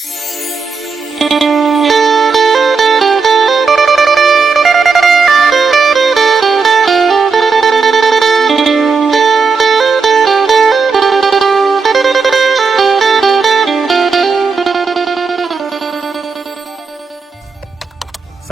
ส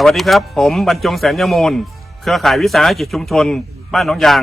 วัสดีครับ ผมบรรจงแสนยมูล เครือข่ายวิสาหกิจชุมชน บ้านหนองยาง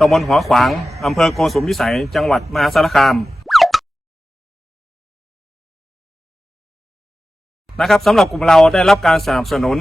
ตำบลหัวขวางอำเภอโกสุมพิสัย จังหวัดมหาสารคาม นะครับสำหรับกลุ่มเราได้รับการสนับสนุน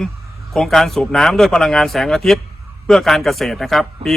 โครงการสูบน้ำด้วยพลังงานแสงอาทิตย์ เพื่อการเกษตรนะครับปี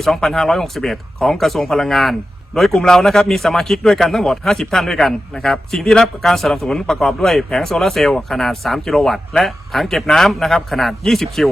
2561 ของกระทรวงพลังงาน โดยกลุ่มเรานะครับมีสมาชิกด้วยกันทั้งหมด 50 ท่านด้วยกันนะครับสิ่งที่รับการสนับสนุนประกอบด้วยแผงโซลาร์เซลล์ขนาด 3 กิโลวัตต์และถังเก็บน้ำนะครับขนาด 20 คิว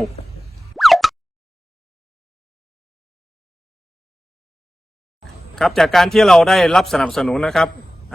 ครับจากการที่เราได้รับสนับสนุนนะครับ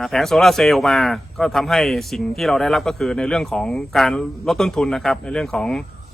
แผงโซลาร์เซลล์มาก็ทำให้สิ่งที่เราได้รับก็คือในเรื่องของการลดต้นทุนนะครับ ในเรื่องของ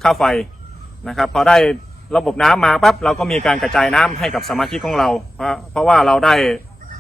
ค่าไฟนะครับพอได้ระบบน้ำมาปั๊บเราก็มีการกระจายน้ำให้กับสมาชิกของเรา เพราะเพราะว่าเราได้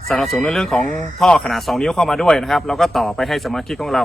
สนับสนุนในเรื่องของท่อขนาด 2 นิ้วเข้ามาด้วยนะครับเราก็ต่อไปให้สมาชิกของเรา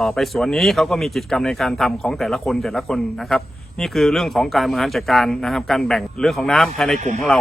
ต่อไปสวนนี้เขาก็มีกิจกรรมในการทำของแต่ละคนแต่ละคนนะครับ นี่คือเรื่องของการบริหารจัดการนะครับ การแบ่งเรื่องของน้ำภายในกลุ่มของเรา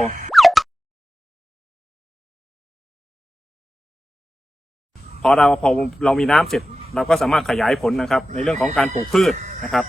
พอเราพอเรามีน้ำเสร็จ เราก็สามารถขยายผลนะครับ ในเรื่องของการปลูกพืชนะครับ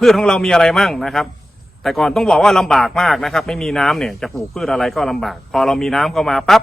พืชของเรามีอะไรมั่งนะครับ แต่ก่อนต้องบอกว่าลำบากมากนะครับ ไม่มีน้ำเนี่ยจะปลูกพืชอะไรก็ลำบาก พอเรามีน้ำเข้ามาปั๊บ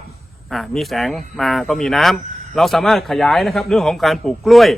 มีแสงมาก็มีน้ำเราสามารถขยายนะครับ เรื่องของการปลูกกล้วย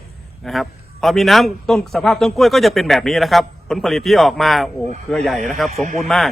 นะครับ พอมีน้ำต้นสภาพต้นกล้วยก็จะเป็นแบบนี้นะครับ ผลผลิตที่ออกมาโอ้เครือใหญ่นะครับ สมบูรณ์มาก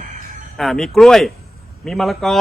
มีกล้วย มีมะละกอ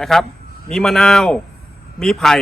นะครับ มีมะนาว มีไผ่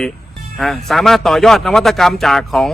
สามารถต่อยอดนวัตกรรมจากของ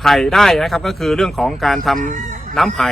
ไผ่ได้นะครับ ก็คือเรื่องของการทำน้ำไผ่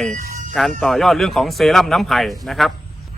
การต่อยอดเรื่องของเซรั่มน้ำไผ่นะครับ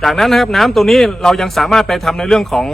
จากนั้นนะครับน้ำตัวนี้เรายังสามารถไปทำในเรื่องของ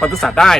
ปศุสัตว์ได้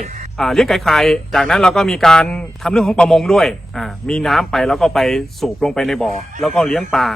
เลี้ยงไก่ไข่จากนั้นเราก็มีการทำเรื่องของประมงด้วย มีน้ำไปแล้วก็ไปสูบลงไปในบ่อ แล้วก็เลี้ยงปลา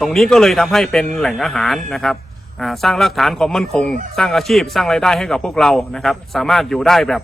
ตรงนี้ก็เลยทำให้เป็นแหล่งอาหารนะครับ สร้างรากฐานความมั่นคง สร้างอาชีพ สร้างรายได้ให้กับพวกเรานะครับ สามารถอยู่ได้แบบ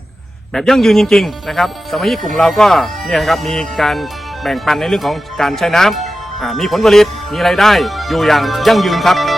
แบบยั่งยืนจริง ๆ นะครับ สมาชิกกลุ่มเราก็เนี่ยครับมีการแบ่งปันในเรื่องของการใช้น้ำอ่ามีผลผลิตมีรายได้อยู่อย่างยั่งยืนครับ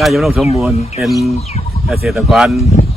นายยนกสมบูรณ์เป็นเกษตรกร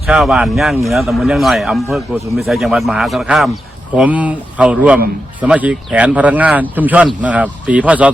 ชาวบ้านย่างเหนือตำบลย่างน้อยอำเภอโกสุมพิสัยจังหวัดมหาสารคาม ผมเข้าร่วมสมาชิกแผนพลังงานชุมชนนะครับ ปีพศ2560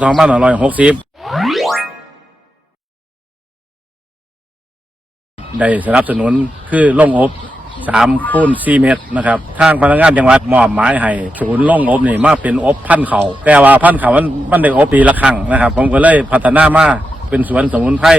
ได้สนับสนุนคือล่งอบ3คูณ4เมตรนะครับทางพนักงานจังหวัดมอบหมายให้ศูนย์ล่งอบนี่มาเป็นอบพันเขาแต่ว่าพันเขามันมันได้อบปีละครั้งนะครับ ผมก็เลยพัฒนามาเป็นสวนสมุนไพร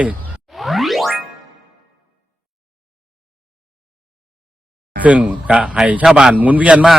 ซึ่งก็ให้ชาวบ้านหมุนเวียนมา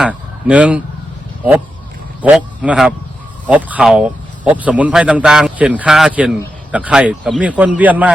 หนึ่งอบกกนะครับ อบเข่าอบสมุนไพรต่างๆ เช่นข้าเช่นตะไคร่ก็มีคนเวียนมา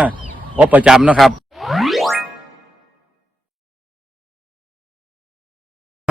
อบประจำนะครับ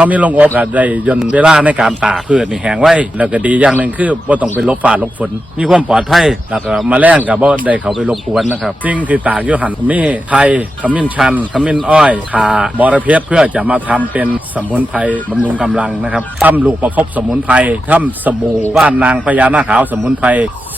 เขามีลงอบก็ได้ย่นเวลาในการตากพืชนี่แห้งไว้ แล้วก็ดีอย่างหนึ่งคือว่าต้องไปลบฝาลบฝน มีความปลอดภัยแล้วก็มาแรงกับว่าได้เขาไปรบกวนนะครับสิ่งที่ตากอยู่หันมีไทยขมิ้นชันขมิ้นอ้อยขาบอระเพ็ดเพื่อจะมาทำเป็นสมุนไพรบำรุงกำลังนะครับทำลูกประคบสมุนไพรทำสบู่บ้านนางพญานาขาวสมุนไพร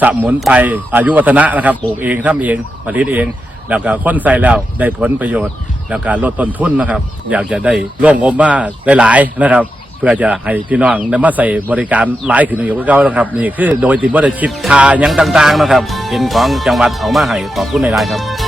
สมุนไพรอายุวัฒนะนะครับปลูกเองทำเองผลิตเอง แล้วก็ค้นใส่แล้วได้ผลประโยชน์ แล้วก็ลดต้นทุนนะครับ อยากจะได้ร่วมอมมาหลายๆนะครับ เพื่อจะให้พี่น้องได้มาใส่บริการหลายขึ้นอยู่กับเก่านะครับ นี่คือโดยติดบ่ได้คิดคายังต่างๆนะครับเป็นของจังหวัดเอามาให้ขอบคุณในรายๆครับ